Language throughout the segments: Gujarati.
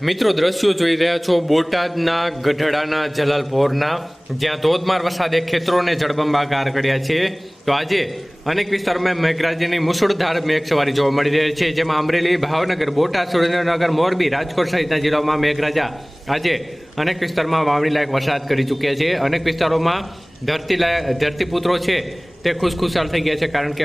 મિત્રો, દ્રશ્યો જોઈ રહ્યા છો બોટાદના, ગઢડાના, જલાલપોરના. જ્યાં ધોધમાર વરસાદે ખેતરોને જળબંબાકાર કર્યા છે. તો આજે અનેક વિસ્તારોમાં મેઘરાજાની મુસળધાર મેઘ સવારી જોવા મળી રહી છે. જેમાં અમરેલી, ભાવનગર, બોટાદ, સુરેન્દ્રનગર, મોરબી, રાજકોટ સહિતના જિલ્લાઓમાં મેઘરાજા આજે અનેક વિસ્તારમાં વાવણી લાયક વરસાદ કરી ચૂક્યા છે. અનેક વિસ્તારોમાં ધરતી ધરતીપુત્રો છે તે ખુશખુશાલ થઈ ગયા છે કારણ કે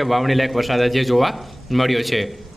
વાવણી લાયક વરસાદ આજે જોવા મળ્યો છે.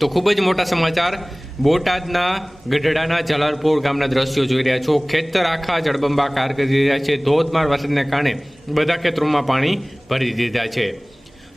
તો ખૂબ જ મોટા સમાચાર. બોટાદના ગઢડાના જલાલપુર ગામના દ્રશ્યો જોઈ રહ્યા છો. ખેતર આખા જળબંબાકાર કરી રહ્યા છે. ધોધમાર વરસાદને કારણે બધા ખેતરોમાં પાણી ભરી દીધા છે.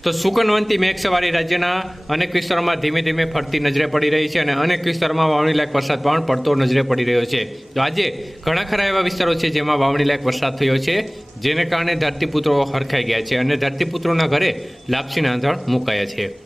તો સુકનવંતી મેઘસવારી રાજ્યના અનેક વિસ્તારોમાં ધીમે ધીમે ફરતી નજરે પડી રહી છે અને અનેક વિસ્તારોમાં વાવણી લાયક વરસાદ પણ પડતો નજરે પડી રહ્યો છે. તો આજે ઘણા ખરા એવા વિસ્તારો છે જેમાં વાવણી લાયક વરસાદ થયો છે, જેને કારણે ધરતીપુત્રો હરખાઈ ગયા છે અને ધરતીપુત્રોના ઘરે લાપસીના આંધણ મુકાયા છે.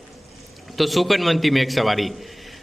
તો સુકનવંતી મેઘ સવારી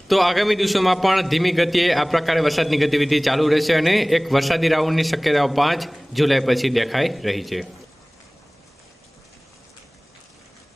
તો આગામી દિવસોમાં પણ ધીમી ગતિએ આ પ્રકારે વરસાદની ગતિવિધિ ચાલુ રહેશે અને એક વરસાદી રાઉન્ડની શક્યતાઓ પાંચ જુલાઈ પછી દેખાઈ રહી છે.